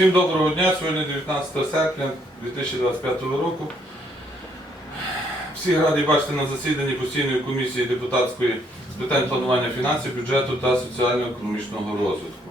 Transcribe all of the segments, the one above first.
Всім доброго дня. Сьогодні 19 серпня 2025 року. Всіх радий бачити на засіданні постійної комісії депутатської з питань планування фінансів, бюджету та соціально-економічного розвитку.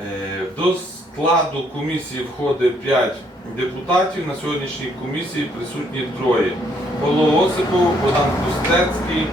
Е, До складу комісії входить 5 депутатів. На сьогоднішній комісії присутні троє. Павло Осипов, Богдан Костецький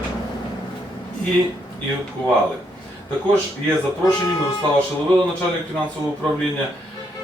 і Ігор Ковалик. Також є запрошені Мирослава Шаловила, начальник фінансового управління,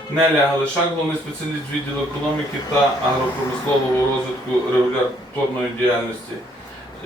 Неля Галишак, головний спеціаліст відділу економіки та агропромислового розвитку регуляторної діяльності.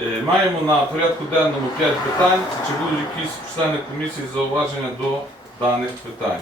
Е, Маємо на порядку денному 5 питань. Чи будуть якісь члени комісії зауваження до даних питань?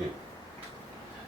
Ні.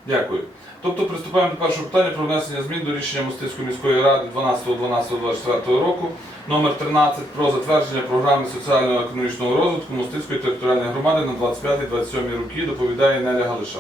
Дякую. Тобто приступаємо до першого питання про внесення змін до рішення Мостицької міської ради 12.12.24 року номер 13 про затвердження програми соціального економічного розвитку Мостицької територіальної громади на 25-27 роки доповідає Неля Галиша.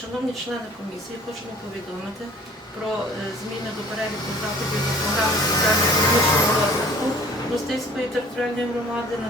Шановні члени комісії, хочемо повідомити про е, зміни до переліку заходів до програми соціально-економічного розвитку Мостицької територіальної громади на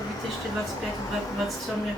2025-2027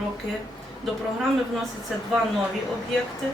роки. До програми вносяться два нові об'єкти.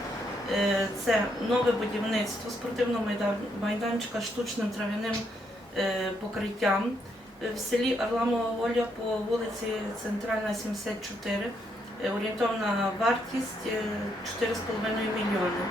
Е, Це нове будівництво спортивного майданчика штучним трав'яним е, покриттям е, в селі Арламова Воля по вулиці Центральна, 74. Е, Орієнтовна вартість е, 4,5 мільйони.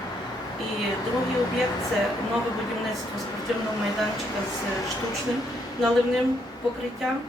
І другий об'єкт це нове будівництво спортивного майданчика з штучним наливним покриттям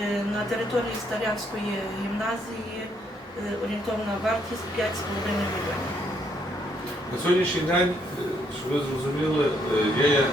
е, на території Старянської гімназії. е, Орієнтовна вартість 5,5 мільйонів. На сьогоднішній день, е, щоб ви зрозуміли, е, є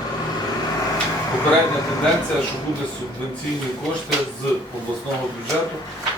попередня тенденція, що буде субвенційні кошти з обласного бюджету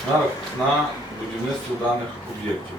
на, на будівництво даних об'єктів.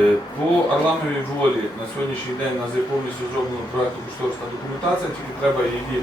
Е, По Арламовій волі на сьогоднішній день у нас є повністю зроблена проєктно кошторисна документація, тільки треба її,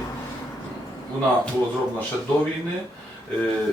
вона була зроблена ще до війни. Е,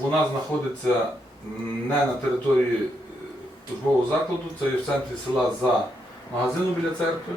Вона знаходиться не на території е, учбового закладу, це є в центрі села за магазину біля церкви.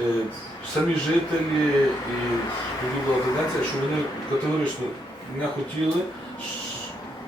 Е, Самі жителі і тоді була тенденція, що вони категорично не хотіли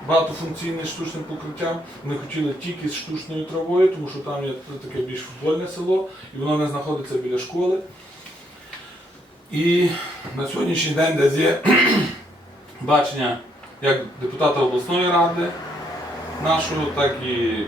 багатофункційне штучним покриттям. Вони хотіли тільки з штучною травою, тому що там є таке більш футбольне село, і воно не знаходиться біля школи. І на сьогоднішній день десь є бачення як депутата обласної ради нашого, так і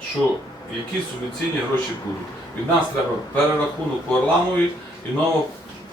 що які субвенційні гроші будуть. Від нас треба перерахунок по Орламові і нова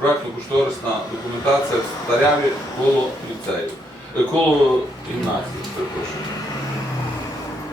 проєктно-кошторисна документація в Старяві коло ліцею, е, коло гімназії, перепрошую.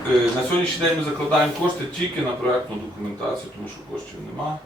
Е, На сьогоднішній день ми закладаємо кошти тільки на проєктну документацію, тому що коштів нема,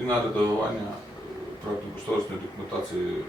і на редагування е, проєктно-кошторисної документації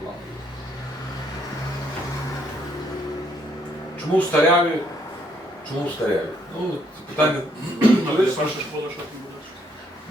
в Ламові. Чому в Старяві? Чому в Старяві? Ну, питання. Перша школа, що?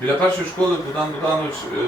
Біля першої школи Богдан Богданович, е,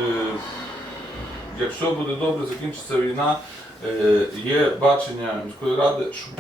якщо буде добре, закінчиться війна, е, є бачення міської ради, щоб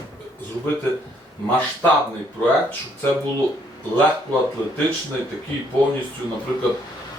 зробити масштабний проект, щоб це було легкоатлетичний, такий повністю, наприклад,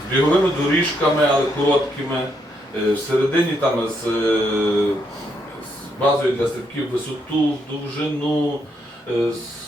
з біговими доріжками, але короткими, е, всередині там з, з базою для стрибків висоту, довжину. з-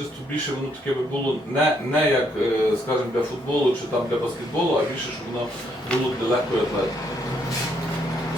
Чисто більше воно таке би було не, не як, е, скажімо, для футболу чи там для баскетболу, а більше, щоб воно було для легкої атлетики.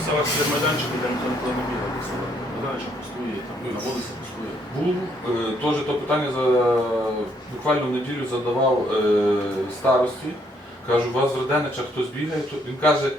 Села серед майданчику, де не бігав. до села. Майданчик пустує, там на вулиці пустує. Був е, теж то питання за буквально в неділю задавав е, старості. Кажу, у вас в Роденичах хтось бігає, він каже,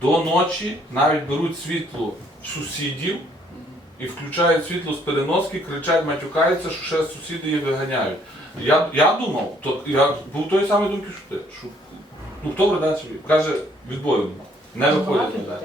до ночі навіть беруть світло сусідів і включають світло з переноски, кричать, матюкаються, що ще сусіди їх виганяють. Я, я думав, то я був тої самої думки, що ти. Що, ну хто в Роденичі? Каже, відбою нема. Не виходять на дачу.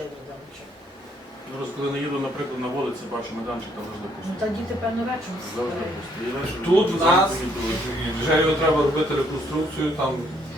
Ну, Раз коли не їду, наприклад, на вулиці, бачу майданчик, там завжди Ну та діти певно вечором Завжди. І Тут в нас і вже його треба робити реконструкцію, там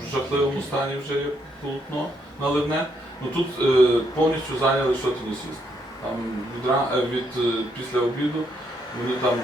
в жахливому стані вже є полотно наливне. Ну тут е, повністю зайняли шотині свіст. Там від, е, від е, після обіду вони там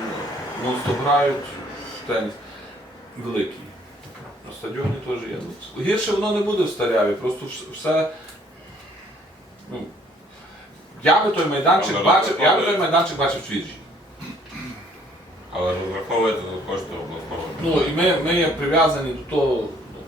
нон-стоп грають в теніс великий. На стадіоні теж є. Гірше воно не буде в Старяві, просто все. Ну, я би той майданчик Але бачив, я би той майданчик бачив свіжий. Але розраховуєте за кошти обласного Ну і ми, ми є прив'язані до того, ну,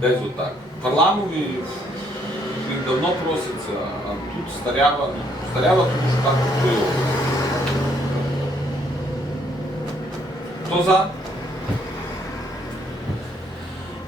десь отак. Парламові давно проситься, а тут старява, ну, старява, тому що так купує. Хто за?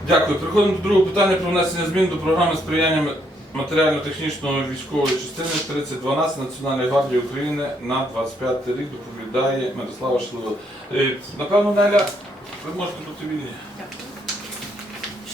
Дякую. Переходимо до другого питання про внесення змін до програми сприяння матеріально-технічної військової частини 3012 Національної гвардії України на 25 рік доповідає Мирослава Шилова. Е, Напевно, Неля, ви можете бути вільні.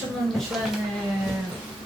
Шановні члени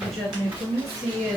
бюджетної комісії,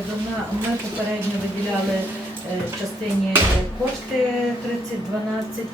ми попередньо виділяли е, частині кошти 3012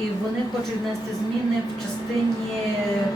і вони хочуть внести зміни в частині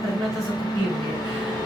предмета закупівлі.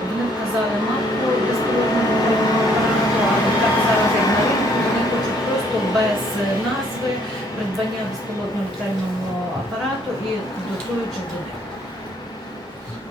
Вони вказали марку безпілотного апарату, але так зараз як на ринку, вони хочуть просто без назви придбання безпілотного літального апарату і дотуючи до них.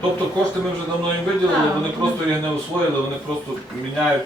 Тобто кошти ми вже давно їм виділили, вони просто їх не освоїли, вони просто міняють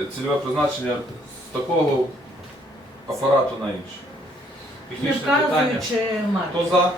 е, цільове призначення з такого апарату на інший. Не Технічне питання. вказуючи. Хто за?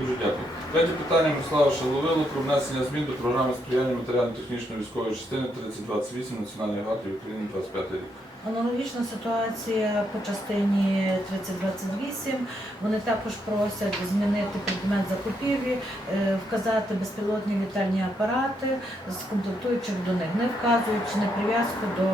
Дуже дякую. Третє питання Мирослава Шаловило про внесення змін до програми сприяння матеріально-технічної військової частини 3028 Національної гвардії України 25 рік. Аналогічна ситуація по частині 3028. Вони також просять змінити предмет закупівлі, е, вказати безпілотні літальні апарати з комплектуючих до них, не вказуючи не прив'язку до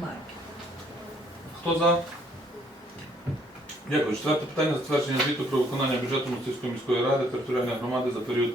марки. Хто за? Дякую. Четверте питання затвердження звіту про виконання бюджету Мостівської міської ради територіальної громади за період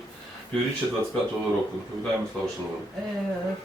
півріччя 25-го року. Доповідає Мирослава Шаловило.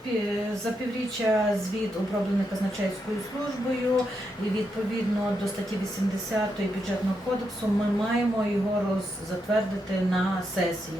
Е, За півріччя звіт оброблений казначейською службою і відповідно до статті 80 бюджетного кодексу ми маємо його затвердити на сесії.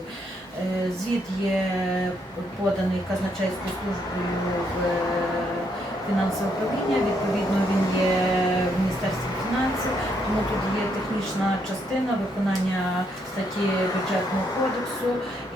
Е, Звіт є поданий казначейською службою в е, фінансове управління. Відповідно, він є в Міністерстві фінансів, тому тут є технічна частина виконання статті бюджетного кодексу.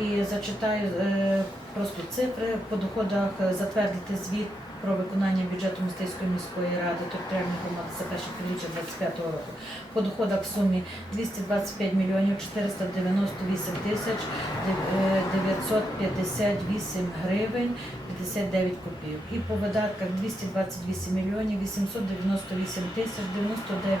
І зачитаю е, просто цифри по доходах затвердити звіт про виконання бюджету Мостиської міської ради територіальної громади за перше півріччя 25 року. По доходах в сумі 225 мільйонів 498 тисяч е, 958 гривень 59 копійок. І по видатках 228 мільйонів 898 тисяч 99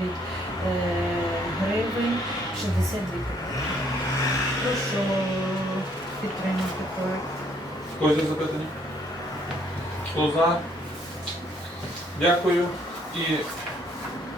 е, гривень 62 копійки. Прошу підтримати проект. Когось є запитання? Хто за? Дякую. І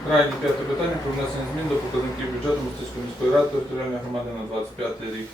крайнє п'яте питання про внесення змін до показників бюджету Мостівської міської ради територіальної громади на 25 рік.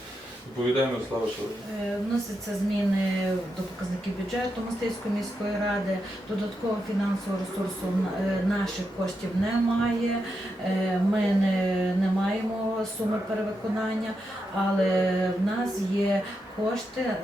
Доповідає Мирослава Шаловило. Е, Вносяться зміни до показників бюджету Мостиської міської ради. Додаткового фінансового ресурсу е, наших коштів немає. Е, Ми не, не маємо суми перевиконання, але в нас є кошти,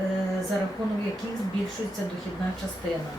за рахунок яких збільшується дохідна частина.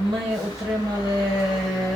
Ми отримали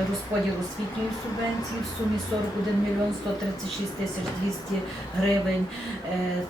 розподіл освітньої субвенції в сумі 41 мільйон 136 тисяч 200 гривень.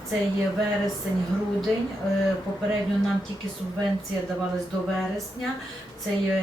Це є вересень, грудень. Е, Попередньо нам тільки субвенція давалась до вересня. Це є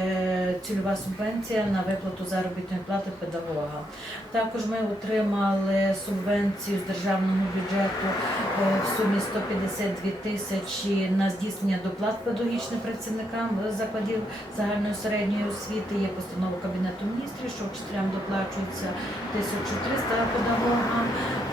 цільова субвенція на виплату заробітної плати педагогам. Також ми отримали субвенцію з державного бюджету е, в сумі 152 тисячі на здійснення доплат педагогічним працівникам закладів загальної середньої освіти. Є постанова Кабінету міністрів, що вчителям доплачується 1300 педагогам.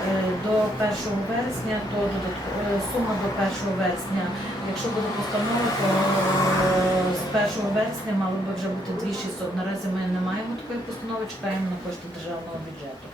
Е, До 1 вересня, то е, сума до 1 вересня. Якщо буде постанова, то е, з 1 вересня мало би вже бути 2600. Наразі ми не маємо такої постанови, чекаємо на кошти державного бюджету.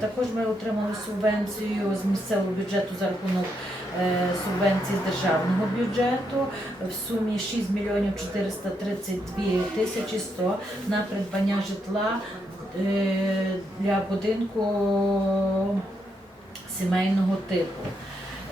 Також ми отримали субвенцію з місцевого бюджету за рахунок субвенції з державного бюджету в сумі 6 мільйонів 432 тисячі 100 на придбання житла для будинку сімейного типу.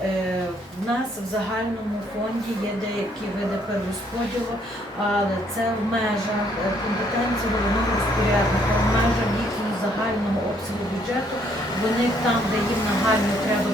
Е, В нас в загальному фонді є деякі види перерозподілу, але це в межах е, компетенції головного розпорядника, в межах їхнього загального обсягу бюджету. Вони там, де їм нагально треба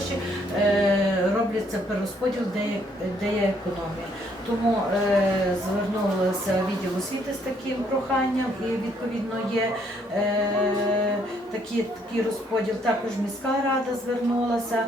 гроші, е, робляться перерозподіл, де є, де є економія. Тому е, звернулося відділ освіти з таким проханням, і відповідно є е, Такі, такий розподіл також міська рада звернулася.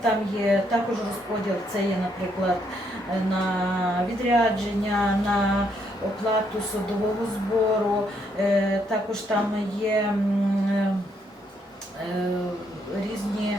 Там є також розподіл. Це є, наприклад, на відрядження, на оплату судового збору. Також там є різні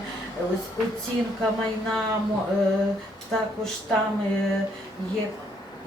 ось оцінка майна, е, також там е, є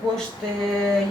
кошти,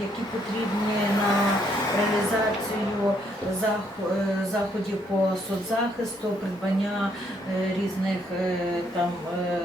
які потрібні на реалізацію е, заходів по соцзахисту, придбання е, різних е, там е,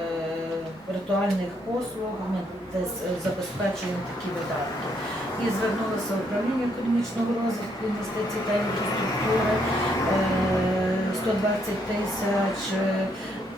ритуальних послуг. Ми десь е, забезпечуємо такі видатки. І звернулося управління економічного розвитку, інвестицій та е, 120 тисяч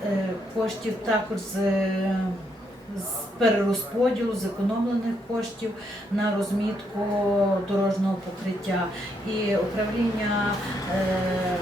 е, коштів також з, з перерозподілу, зекономлених коштів на розмітку дорожнього покриття. І управління е,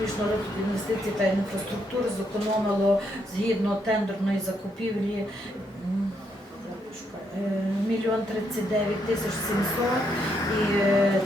розвитку інвестицій та інфраструктури зекономило згідно тендерної закупівлі. Е, мільйон тридцять дев'ять тисяч сімсот. І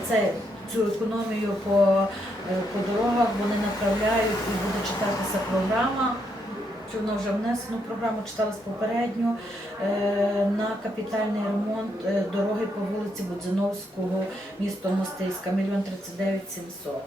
це цю економію по, е, по дорогах вони направляють і буде читатися програма. Чи вона вже внесено в програму, читалась попередньо е, на капітальний ремонт е, дороги по вулиці Будзиновського, місто Мостиська, мільйон тридцять дев'ять сімсот.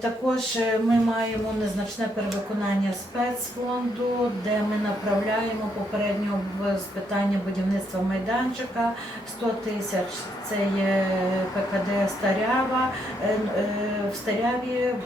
Також е, ми маємо незначне перевиконання спецфонду, де ми направляємо попередньо з питання будівництва майданчика 100 тисяч. Це є ПКД Старява, е, е, в Старяві е,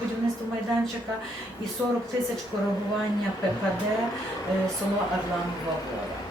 будівництво майданчика і 40 тисяч коригування ПКД е, село Гора.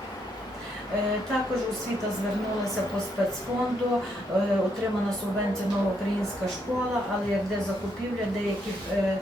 Е, Також освіта звернулася по спецфонду, е, отримана субвенція нова українська школа, але як де закупівля, деякі е,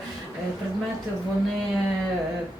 предмети вони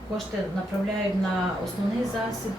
кошти направляють на основний засіб,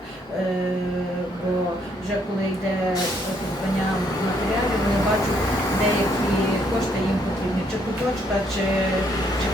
бо вже коли йде придбання матеріалів, вони бачать деякі кошти їм потрібні, чи куточка, чи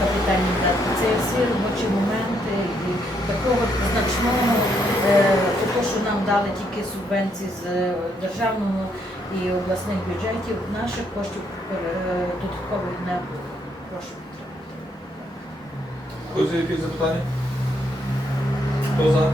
капітальні датки. Це всі робочі моменти і такого значного, е, то, що нам дали тільки субвенції з е, державного і обласних бюджетів, наших коштів е, додаткових не було. Прошу підтримати. Якісь запитання? Хто за?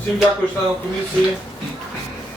Всім дякую членам комісії.